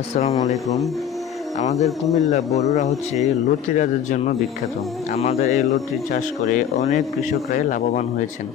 আসসালামু আলাইকুম। আমাদের কুমিল্লা বড়ুরা হচ্ছে লতি রাজের জন্য বিখ্যাত। আমাদের এই লতি চাষ করে অনেক কৃষকরাই লাভবান হয়েছেন।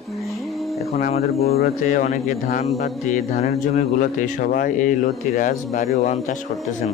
এখন আমাদের বড়ুরাতে অনেকে ধান বাদ দিয়ে ধানের জমিগুলোতে সবাই এই লতিরাজ বাড়ি ওয়ান চাষ করতেছেন।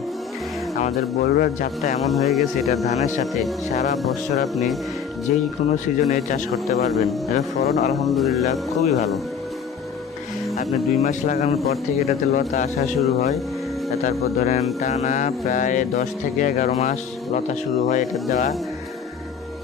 আমাদের বড়ুরার জাতটা এমন হয়ে গেছে, এটা ধানের সাথে সারা বছর আপনি যেই কোনো সিজনে চাষ করতে পারবেন। এটা ফলন আলহামদুলিল্লাহ খুবই ভালো। আপনি দুই মাস লাগানোর পর থেকে এটাতে লতা আসা শুরু হয়। তারপর ধরেন টানা প্রায় দশ থেকে এগারো মাস লতা শুরু হয় এটা দেওয়া।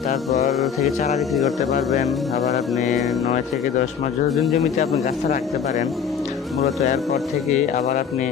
তারপর থেকে চারা বিক্রি করতে পারবেন। আবার আপনি নয় থেকে দশ মাস যতদিন জমিতে আপনি গাছটা রাখতে পারেন, মূলত এরপর থেকে আবার আপনি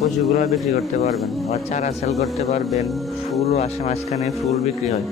কচুগুলো বিক্রি করতে পারবেন আবার চারা সেল করতে পারবেন। ফুলও আসে মাঝখানে ফুল বিক্রি হয়।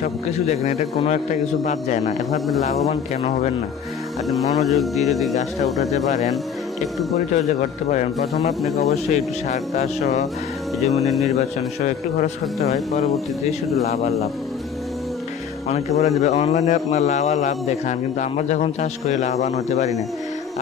সব কিছু দেখেন, এটা কোনো একটা কিছু বাদ যায় না। এখন আপনি লাভবান কেন হবেন না? আপনি মনোযোগ দিয়ে যদি গাছটা উঠাতে পারেন একটু পরিচর্যা করতে পারেন। প্রথম আপনাকে অবশ্যই একটু সার টার সহ জমিনের নির্বাচন সহ একটু খরচ করতে হয়। পরবর্তীতে শুধু লাভ আর লাভ অনেকে বলেন যে অনলাইনে আপনার লাভ আর লাভ দেখান, কিন্তু আমরা যখন চাষ করি, লাভবান হতে পারি না।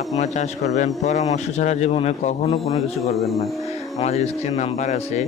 আপনারা চাষ করবেন, পরামর্শ ছাড়া জীবনে কখনো কোনো কিছু করবেন না। আমাদের স্ক্রিন নাম্বার আছে।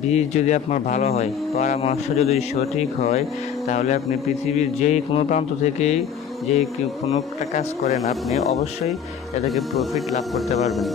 বীজ যদি আপনার ভালো হয়, পরামর্শ যদি সঠিক হয়, তাহলে আপনি পৃথিবীর যেই কোনো প্রান্ত থেকেই যে কোনো একটা কাজ করেন আপনি, অবশ্যই এটাকে প্রফিট লাভ করতে পারবেন।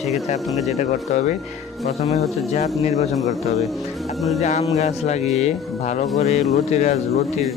সেক্ষেত্রে আপনাকে যেটা করতে হবে, প্রথমে হচ্ছে জাত নির্বাচন করতে হবে। আপনি যদি আম গাছ লাগিয়ে ভালো করে লতির গাছ, লতির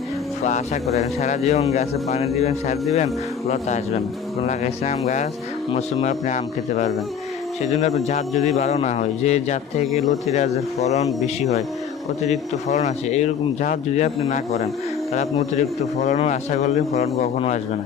আশা করেন, সারা জীবন গাছে পানি দিবেন, সার দিবেন, লতা আসবেন। লাগাইছেন আম গাছ, মৌসুমে আপনি আম খেতে পারবেন। সেজন্য আপনার জাত যদি ভালো না হয়, যে জাত থেকে লতির গাছের ফলন বেশি হয়, অতিরিক্ত ফলন আসে, এইরকম জাত যদি আপনি না করেন আপনি অতিরিক্ত ফলনও আশা করলে ফলন কখনো আসবে না।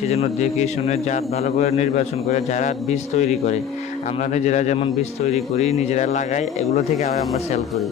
সেজন্য দেখে শুনে জাত ভালো করে নির্বাচন করে যারা বীজ তৈরি করে, আমরা নিজেরা যেমন বীজ তৈরি করি, নিজেরা লাগাই, এগুলো থেকে আবার আমরা সেল করি।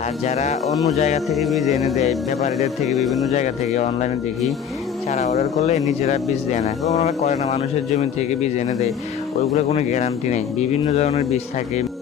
আর যারা অন্য জায়গা থেকে বীজ এনে দেয়, ব্যাপারীদের থেকে, বিভিন্ন জায়গা থেকে অনলাইনে দেখি চারা অর্ডার করলে নিজেরা বীজ দেয় না। এবং করে না, মানুষের জমি থেকে বীজ এনে দেয়। ওইগুলো কোনো গ্যারান্টি নেই। বিভিন্ন ধরনের বীজ থাকে।